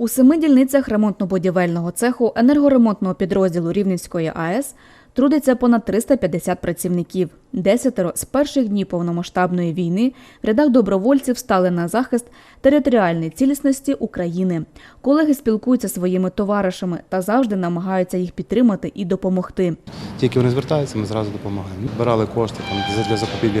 У семи дільницях ремонтно-будівельного цеху енергоремонтного підрозділу Рівненської АЕС трудиться понад 350 працівників. Десятеро з перших днів повномасштабної війни в рядах добровольців стали на захист територіальної цілісності України. Колеги спілкуються зі своїми товаришами та завжди намагаються їх підтримати і допомогти. Тільки вони звертаються, ми зразу допомагаємо. Збирали кошти там для закупівлі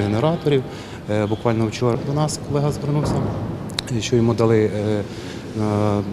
генераторів. Е, Буквально вчора до нас колега звернувся, що йому дали е, е,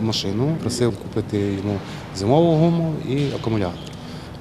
машину, просив купити йому зимову гуму і акумулятор.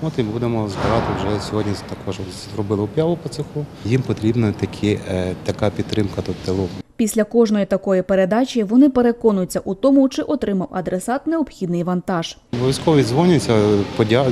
От і будемо збирати вже сьогодні. Також зробили об'яву по цеху. Їм потрібна такі, е, така підтримка до тилу. Після кожної такої передачі вони переконуються у тому, чи отримав адресат необхідний вантаж. Обов'язково дзвоняться,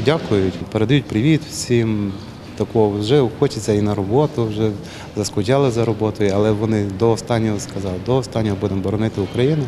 дякують, передають привіт всім. Такого вже хочеться і на роботу, вже заскучали за роботою, але вони до останнього сказали, до останнього будемо боронити Україну, е,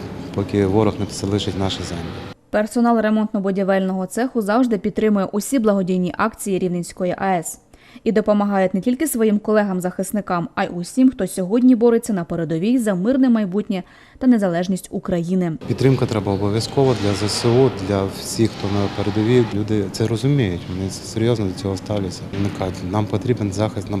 поки ворог не залишить наші землі. Персонал ремонтно-будівельного цеху завжди підтримує усі благодійні акції Рівненської АЕС і допомагає не тільки своїм колегам-захисникам, а й усім, хто сьогодні бореться на передовій за мирне майбутнє та незалежність України. Підтримка треба обов'язково для ЗСУ, для всіх, хто на передовій. Люди це розуміють. Вони серйозно до цього ставляться. Вони кажуть, нам потрібен захист, нам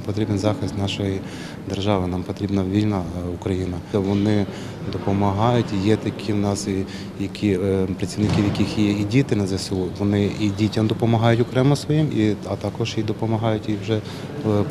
потрібен захист нашої держави, нам потрібна вільна е, Україна. Вони допомагають. Є такі в нас, і- які е, працівники, в яких є і діти на ЗСУ. Вони і дітям допомагають окремо своїм, і а також і допомагають і вже е,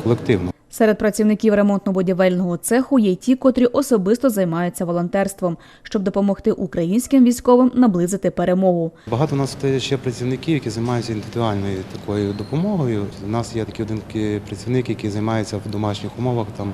колективно. Серед працівників ремонтно-будівельного цеху є й ті, котрі особисто займаються волонтерством, щоб допомогти українським військовим наблизити перемогу. Багато у нас ще працівників, які займаються індивідуальною такою допомогою. У нас є такий один працівник, який займається в домашніх умовах там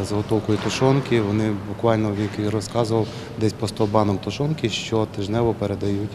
е, заготовкою тушонки. Вони буквально як розказував десь по 100 банок тушонки, що тижнево передають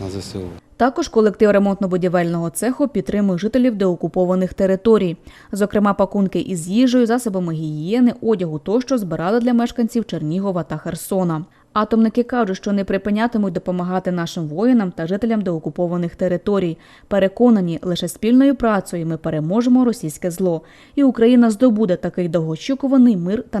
на ЗСУ. Також колектив ремонтно-будівельного цеху підтримує жителів деокупованих територій. Зокрема, пакунки із їжею, засобами гігієни, одягу тощо збирали для мешканців Чернігова та Херсона. Атомники кажуть, що не припинятимуть допомагати нашим воїнам та жителям деокупованих територій. Переконані, лише спільною працею ми переможемо російське зло, і Україна здобуде такий довгоочікуваний мир та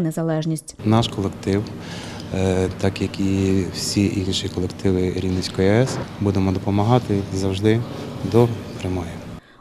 незалежність. Наш колектив, так як і всі інші колективи Рівненської АЕС, будемо допомагати завжди до перемоги.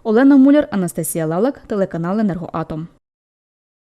Олена Муляр, Анастасія Лалак, телеканал Енергоатом.